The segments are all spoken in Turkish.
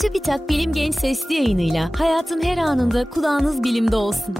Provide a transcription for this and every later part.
TÜBİTAK Bilim Genç Sesli yayınıyla hayatın her anında kulağınız bilimde olsun.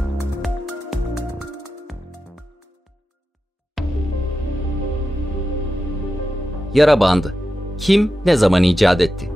Yara bandı. Kim ne zaman icat etti?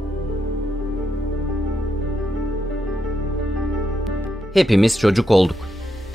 Hepimiz çocuk olduk.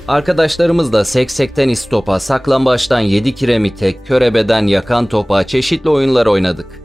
Arkadaşlarımızla seksekten istopa, saklambaçtan yedi kiremite, körebeden yakan topa çeşitli oyunlar oynadık.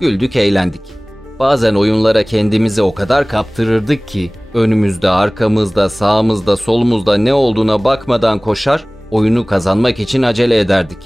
Güldük, eğlendik. Bazen oyunlara kendimizi o kadar kaptırırdık ki önümüzde, arkamızda, sağımızda, solumuzda ne olduğuna bakmadan koşar, oyunu kazanmak için acele ederdik.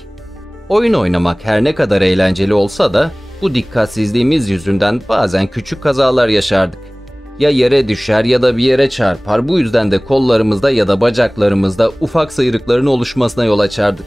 Oyun oynamak her ne kadar eğlenceli olsa da bu dikkatsizliğimiz yüzünden bazen küçük kazalar yaşardık. Ya yere düşer ya da bir yere çarpar bu yüzden de kollarımızda ya da bacaklarımızda ufak sıyrıkların oluşmasına yol açardık.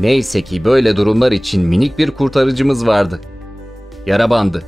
Neyse ki böyle durumlar için minik bir kurtarıcımız vardı. Yara bandı.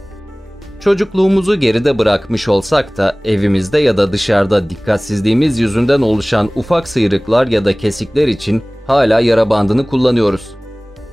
Çocukluğumuzu geride bırakmış olsak da evimizde ya da dışarıda dikkatsizliğimiz yüzünden oluşan ufak sıyrıklar ya da kesikler için hala yara bandını kullanıyoruz.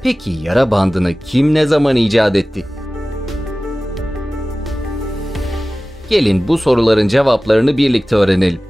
Peki yara bandını kim ne zaman icat etti? Gelin bu soruların cevaplarını birlikte öğrenelim.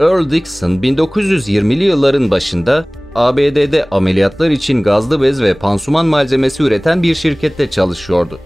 Earl Dixon 1920'li yılların başında ABD'de ameliyatlar için gazlı bez ve pansuman malzemesi üreten bir şirkette çalışıyordu.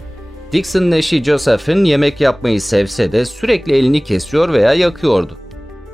Dixon'ın eşi Josephine yemek yapmayı sevse de sürekli elini kesiyor veya yakıyordu.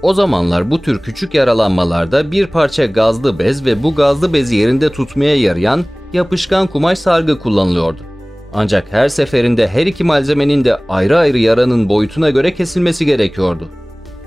O zamanlar bu tür küçük yaralanmalarda bir parça gazlı bez ve bu gazlı bezi yerinde tutmaya yarayan yapışkan kumaş sargı kullanılıyordu. Ancak her seferinde her iki malzemenin de ayrı ayrı yaranın boyutuna göre kesilmesi gerekiyordu.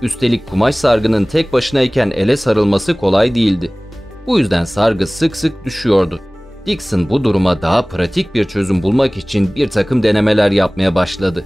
Üstelik kumaş sargının tek başınayken ele sarılması kolay değildi. Bu yüzden sargı sık sık düşüyordu. Dixon bu duruma daha pratik bir çözüm bulmak için bir takım denemeler yapmaya başladı.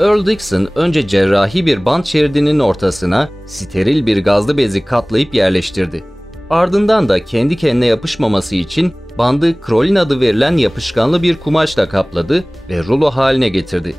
Earl Dixon önce cerrahi bir bant şeridinin ortasına steril bir gazlı bezi katlayıp yerleştirdi. Ardından da kendi kendine yapışmaması için bandı krolin adı verilen yapışkanlı bir kumaşla kapladı ve rulo haline getirdi.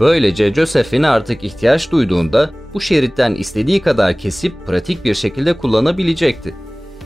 Böylece Josephine artık ihtiyaç duyduğunda bu şeritten istediği kadar kesip pratik bir şekilde kullanabilecekti.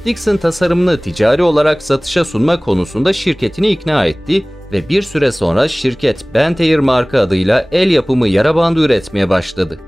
Dixon tasarımını ticari olarak satışa sunma konusunda şirketini ikna etti ve bir süre sonra şirket Bentair marka adıyla el yapımı yara bandı üretmeye başladı.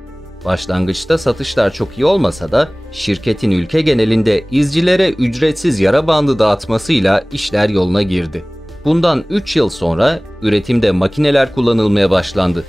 Başlangıçta satışlar çok iyi olmasa da şirketin ülke genelinde izcilere ücretsiz yara bandı dağıtmasıyla işler yoluna girdi. Bundan 3 yıl sonra üretimde makineler kullanılmaya başlandı.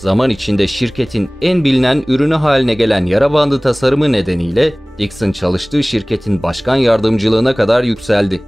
Zaman içinde şirketin en bilinen ürünü haline gelen yara bandı tasarımı nedeniyle Dixon çalıştığı şirketin başkan yardımcılığına kadar yükseldi.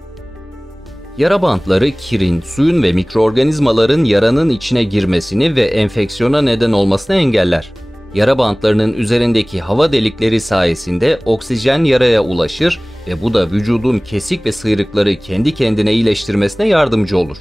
Yara bantları kirin, suyun ve mikroorganizmaların yaranın içine girmesini ve enfeksiyona neden olmasını engeller. Yara bantlarının üzerindeki hava delikleri sayesinde oksijen yaraya ulaşır ve bu da vücudun kesik ve sıyrıkları kendi kendine iyileştirmesine yardımcı olur.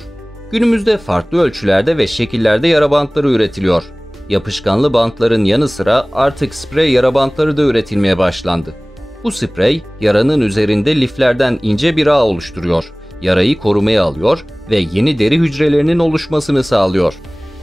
Günümüzde farklı ölçülerde ve şekillerde yara bantları üretiliyor. Yapışkanlı bantların yanı sıra artık sprey yara bantları da üretilmeye başlandı. Bu sprey yaranın üzerinde liflerden ince bir ağ oluşturuyor. Yarayı korumaya alıyor ve yeni deri hücrelerinin oluşmasını sağlıyor.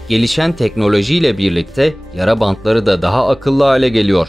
Gelişen teknolojiyle birlikte yara bantları da daha akıllı hale geliyor.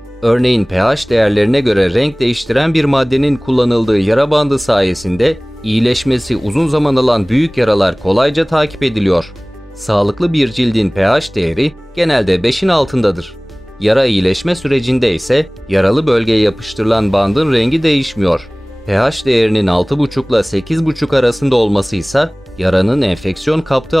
Örneğin pH değerlerine göre renk değiştiren bir maddenin kullanıldığı yara bandı sayesinde iyileşmesi uzun zaman alan büyük yaralar kolayca takip ediliyor. Sağlıklı bir cildin pH değeri genelde 5'in altındadır. Yara iyileşme sürecinde ise yaralı bölgeye yapıştırılan bandın rengi değişmiyor. pH değerinin 6,5 ile 8,5 arasında olması ise yaranın enfeksiyon kaptığı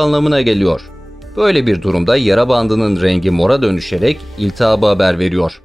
anlamına geliyor. Böyle bir durumda yara bandının rengi mora dönüşerek iltihabı haber veriyor.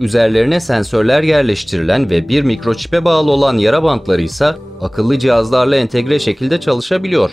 Üzerlerine sensörler yerleştirilen ve bir mikroçipe bağlı olan yara bantları ise akıllı cihazlarla entegre şekilde çalışabiliyor.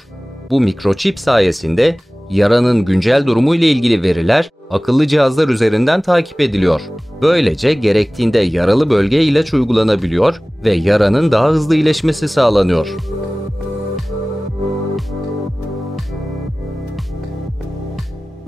Bu mikroçip sayesinde yaranın güncel durumu ile ilgili veriler akıllı cihazlar üzerinden takip ediliyor. Böylece gerektiğinde yaralı bölgeye ilaç uygulanabiliyor ve yaranın daha hızlı iyileşmesi sağlanıyor.